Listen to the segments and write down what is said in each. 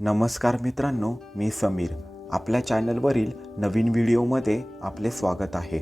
नमस्कार मित्रांनो मी समीर. आपल्या चॅनलवरील नवीन व्हिडिओमध्ये आपले स्वागत आहे.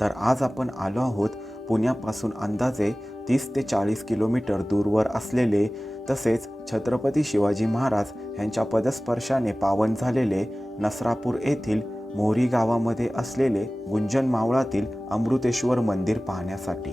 तर आज आपण आलो आहोत पुण्यापासून अंदाजे तीस ते चाळीस किलोमीटर दूरवर असलेले तसेच छत्रपती शिवाजी महाराज यांच्या पदस्पर्शाने पावन झालेले नसरापूर येथील मोरी गावामध्ये असलेले गुंजन मावळातील अमृतेश्वर मंदिर पाहण्यासाठी.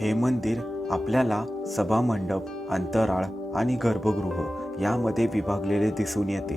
हे मंदिर आपल्याला सभामंडप अंतराळ आणि गर्भगृह यामध्ये विभागलेले दिसून येते.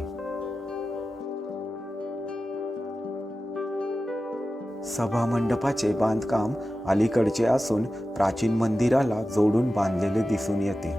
सभामंडपाचे बांधकाम अलीकडचे असून प्राचीन मंदिराला जोडून बांधलेले दिसून येते.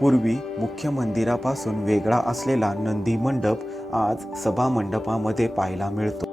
पूर्वी मुख्य मंदिरापासून वेगळा असलेला नंदी मंडप आज सभामंडपामध्ये पाहायला मिळतो.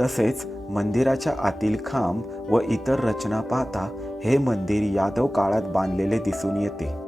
तसेच मंदिराच्या आतील खांब व इतर रचना पाहता हे मंदिर यादव काळात बांधलेले दिसून येते.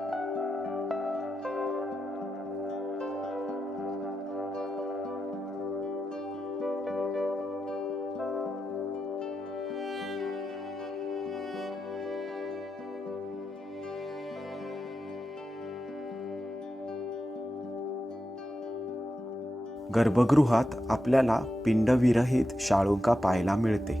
गर्भगृहात आपल्याला पिंडविरहित शाळुंका पाहायला मिळते.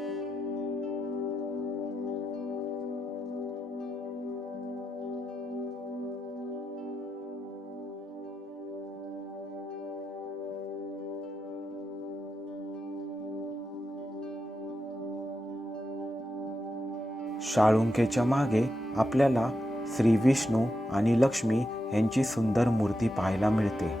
शाळुंकेच्या मागे आपल्याला श्री विष्णू आणि लक्ष्मी यांची सुंदर मूर्ती पाहायला मिळते.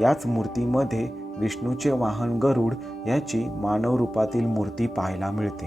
याच मूर्तीमध्ये विष्णूचे वाहन गरुड याची मानव रूपातील मूर्ती पाहायला मिळते.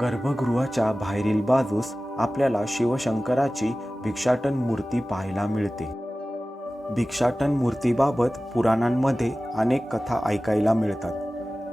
गर्भगृहाच्या बाहेरील बाजूस आपल्याला शिवशंकराची भिक्षाटन मूर्ती पाहायला मिळते. भिक्षाटन मूर्तीबाबत पुराणांमध्ये अनेक कथा ऐकायला मिळतात.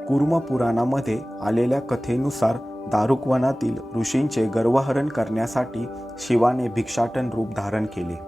कुर्म पुराणामध्ये आलेल्या कथेनुसार दारुकवनातील ऋषींचे गर्वहरण करण्यासाठी शिवाने भिक्षाटन रूप धारण केले.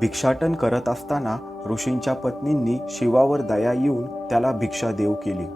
भिक्षाटन करत असताना ऋषींच्या पत्नींनी शिवावर दया येऊन त्याला भिक्षा देऊ केली.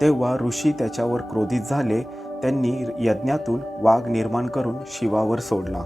तेव्हा ऋषी त्याच्यावर क्रोधित झाले त्यांनी यज्ञातून वाघ निर्माण करून शिवावर सोडला.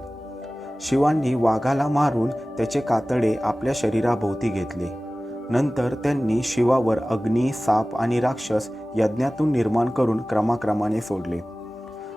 शिवांनी वाघाला मारून त्याचे कातडे आपल्या शरीराभोवती घेतले. नंतर त्यांनी शिवावर अग्नी साप आणि राक्षस यज्ञातून निर्माण करून क्रमाक्रमाने सोडले.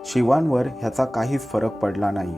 शिवांवर ह्याचा काहीच फरक पडला नाही.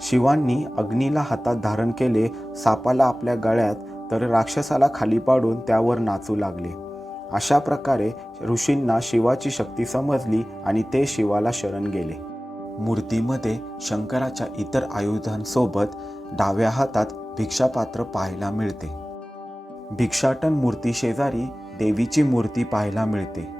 शिवांनी अग्नीला हातात धारण केले सापाला आपल्या गळ्यात तर राक्षसाला खाली पाडून त्यावर नाचू लागले. अशा प्रकारे ऋषींना शिवाची शक्ती समजली आणि ते शिवाला शरण गेले. मूर्तीमध्ये शंकराच्या इतर आयुधांसोबत डाव्या हातात भिक्षापात्र पाहायला मिळते. भिक्षाटन मूर्ती शेजारी देवीची मूर्ती पाहायला मिळते.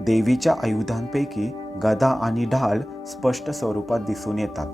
देवीच्या आयुधांपैकी गदा आणि ढाल स्पष्ट स्वरूपात दिसून येतात.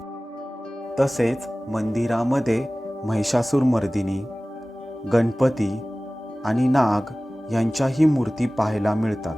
तसेच मंदिरामध्ये महिषासूर मर्दिनी गणपती आणि नाग यांच्याही मूर्ती पाहायला मिळतात.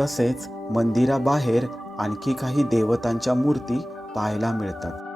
तसेच मंदिराबाहेर आणखी काही देवतांच्या मूर्ती पाहायला मिळतात.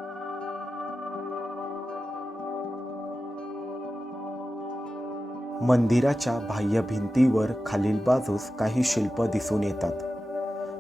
मंदिराच्या बाह्य भिंतीवर खालील बाजूस काही शिल्प दिसून येतात.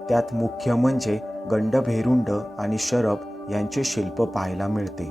त्यात मुख्य म्हणजे गंडभेरुंड आणि शरभ यांचे शिल्प पाहायला मिळते.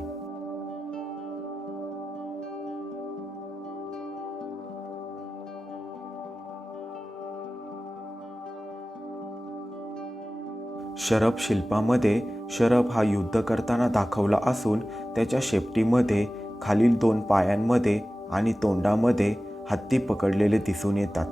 शरभ शिल्पामध्ये शरभ हा युद्ध करताना दाखवला असून त्याच्या शेपटीमध्ये खालील दोन पायांमध्ये आणि तोंडामध्ये हत्ती पकडलेले दिसून येतात.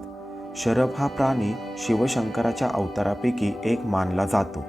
शरभ हा प्राणी शिवशंकराच्या अवतारापैकी एक मानला जातो.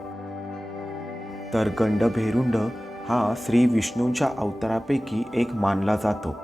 तर गंडभेरुंड हा श्री विष्णूंच्या अवतारापैकी एक मानला जातो.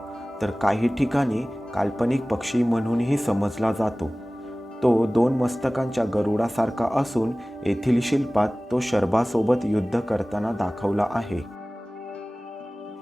तर काही ठिकाणी काल्पनिक पक्षी म्हणूनही समजला जातो. तो दोन मस्तकांच्या गरुडासारखा असून येथील शिल्पात तो शर्भासोबत युद्ध करताना दाखवला आहे.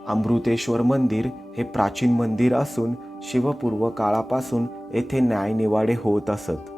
अमृतेश्वर मंदिर हे प्राचीन मंदिर असून शिवपूर्व काळापासून येथे न्यायनिवाडे होत असत.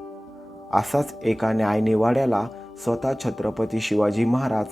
असाच एका न्यायनिवाड्याला स्वतः छत्रपती शिवाजी महाराज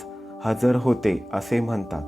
हजर होते असे म्हणतात.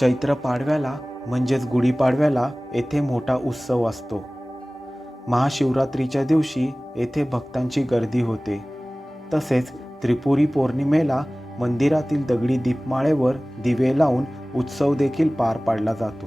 चैत्र पाडव्याला म्हणजेच गुढीपाडव्याला येथे मोठा उत्सव असतो. महाशिवरात्रीच्या दिवशी येथे भक्तांची गर्दी होते. तसेच त्रिपुरी पौर्णिमेला मंदिरातील दगडी दीपमाळेवर दिवे लावून उत्सव देखील पार पाडला जातो.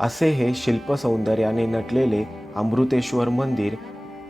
असे हे शिल्पसौंदर्याने नटलेले अमृतेश्वर मंदिर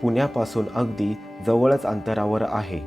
पुण्यापासून अगदी जवळच अंतरावर आहे.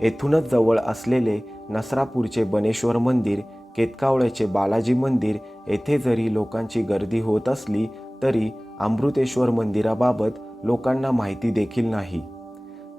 येथूनच जवळ असलेले नसरापूरचे बनेश्वर मंदिर केतकावळ्याचे बालाजी मंदिर येथे जरी लोकांची गर्दी होत असली तरी अमृतेश्वर मंदिराबाबत लोकांना माहिती देखील नाही.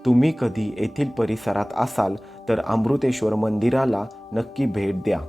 तुम्ही कधी येथील परिसरात असाल तर अमृतेश्वर मंदिराला नक्की भेट द्या.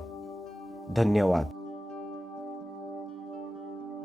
धन्यवाद.